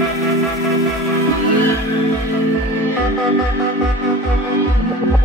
Oh,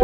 oh,